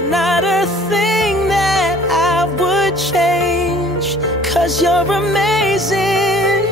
Not a thing that I would change Cause you're amazing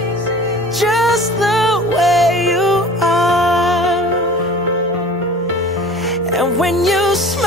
Just the way you are. And when you smile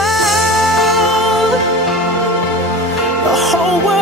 The whole world